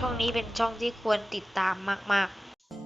ช่องนี้เป็นช่องที่ควรติดตามมาก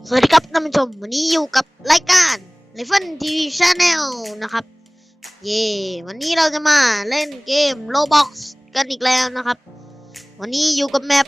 สวัสดีครับท่านผู้ชม วันนี้อยู่กับรายการ l e ฟ e n TV Channel นะครับ เย่วันนี้เราจะมาเล่นเกม Roblox กันอีกแล้วนะครับ วันนี้อยู่กับแมป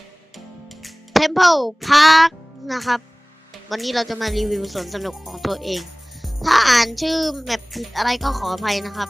Temple Park นะครับ วันนี้เราจะมารีวิวสวนสนุกของตัวเอง ถ้าอ่านชื่อแมปผิดอะไรก็ขออภัยนะครับ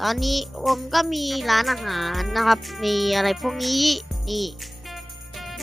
ตอนนี้ผมก็มีร้านอาหารนะครับ มีอะไรพวกนี้นี่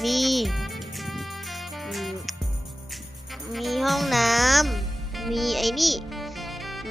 มี มีห้องน้ำ มีไอ้นี่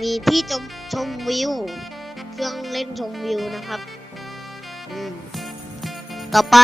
มีที่ชมชมวิว เครื่องเล่นชมวิวนะครับอืมต่อไป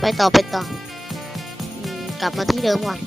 ไปต่อไปต่ออกลับมาที่เดิมก่อน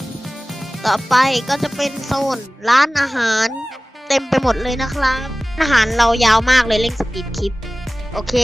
ต่อไปก็จะเป็นโซนร้านอาหาร เต็มไปหมดเลยนะครับ อาหารเรายาวมากเลยเล่นสปีดคลิป โอเค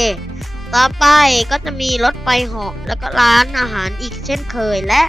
ต่อไปก็จะมีรถไฟเหาะแล้วก็ร้านอาหารอีกเช่นเคยและ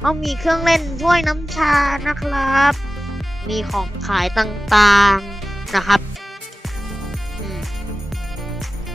เขามีเครื่องเล่นถ้วยน้ำชานะครับ มีของขายต่างๆนะครับ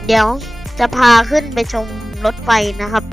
เดี๋ยวจะพาขึ้นไปชมรถไฟนะครับ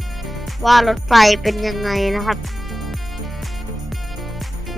ว่ารถไฟเป็นยังไงนะครับ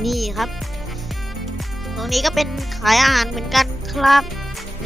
นี่ครับ ตรงนี้ก็เป็นขายอาหารเหมือนกันครับ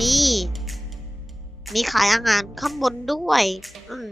นี่ มีขายอาหารข้างบนด้วย อืม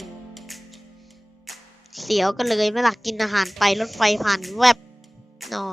เสียวกันเลยไม่หลักกินอาหารไปรถไฟผ่านแวบนอ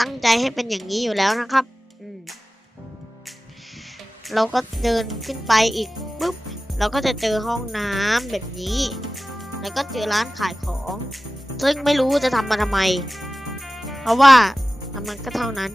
ตั้งใจให้เป็นอย่างนี้อยู่แล้วนะครับ อืม เราก็เดินขึ้นไปอีกปุ๊บ เราก็จะเจอห้องน้ำแบบนี้ แล้วก็เจอร้านขายของ ซึ่งไม่รู้จะทำมาทำไม เพราะว่าทำมันก็เท่านั้น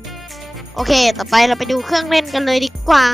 โอเค ต่อไปเราไปดูเครื่องเล่นกันเลยดีกว่า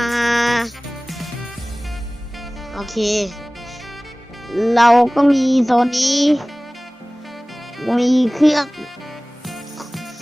โอเค เราก็มีโซนนี้ มีเครื่อง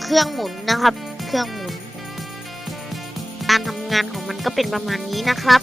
เครื่องหมุนนะครับ เครื่องหมุน การทำงานของมันก็เป็นประมาณนี้นะครับ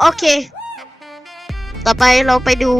โอเค ต่อไปเราไปดู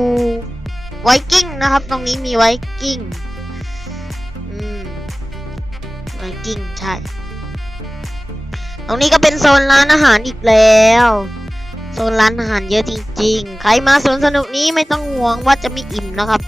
ไวกิ้งนะครับ ตรงนี้มีไวกิ้งอืมไวกิ้งใช่ ตรงนี้ก็เป็นโซนร้านอาหารอีกแล้ว โซนร้านอาหารเยอะจริง ๆ ใครมาสวนสนุกนี้ไม่ต้องห่วงว่าจะไม่อิ่มนะครับ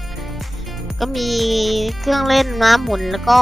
ก็มีเครื่องเล่นม้าหมุนแล้วก็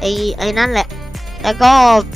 ไอ้ไอ้นั่นแหละ แล้วก็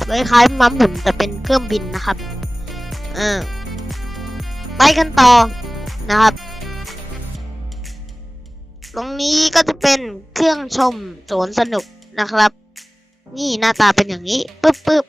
คล้ายๆม้าหมุนแต่เป็นเครื่องบินนะครับเออไปกันต่อนะครับ ตรงนี้ก็จะเป็นเครื่องชมสวนสนุกนะครับ นี่หน้าตาเป็นอย่างนี้ปึ๊บปึ๊บ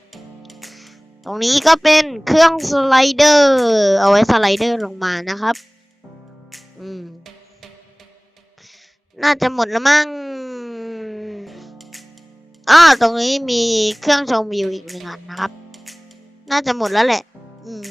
ตรงนี้ก็เป็นเครื่องสไลเดอร์ เอาไว้สไลเดอร์ลงมานะครับ อืม น่าจะหมดแล้วมั้งอ่าตรงนี้มีเครื่องชมวิวอีกหนึ่งอันนะครับ น่าจะหมดแล้วแหละ อืม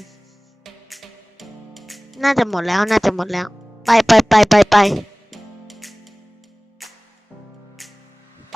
น่าจะหมดแล้ว น่าจะหมดแล้ว ไปไปไปไปไป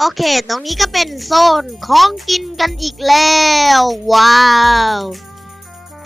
โอเค ตรงนี้ก็เป็นโซนของกินกันอีกแล้ว ว้าว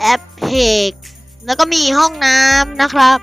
แอปเพกแล้วก็มีห้องน้ำนะครับ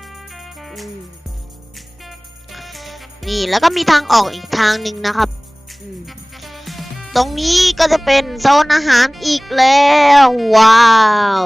นี่แล้วก็มีทางออกอีกทางหนึ่งนะครับ ตรงนี้ก็จะเป็นโซนอาหารอีกแล้ว ว้าว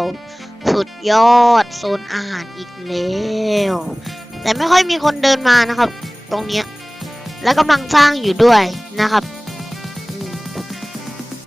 สุดยอดโซนอาหารอีกแล้ว แต่ไม่ค่อยมีคนเดินมานะครับ ตรงเนี้ย และกำลังสร้างอยู่ด้วยนะครับ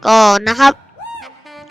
ก็นะครับ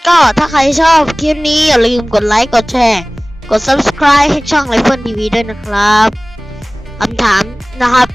ก็ถ้าใครชอบคลิปนี้อย่าลืมกดไลค์กดแชร์ กด subscribe ให้ช่อง l i f e n TV ด้วยนะครับคำถามนะครับ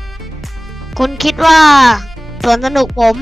คุณคิดว่าสวนสนุกผม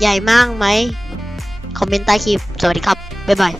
ใหญ่มากไหม คอมเมนต์ใต้คลิป สวัสดีครับ บ๊ายบาย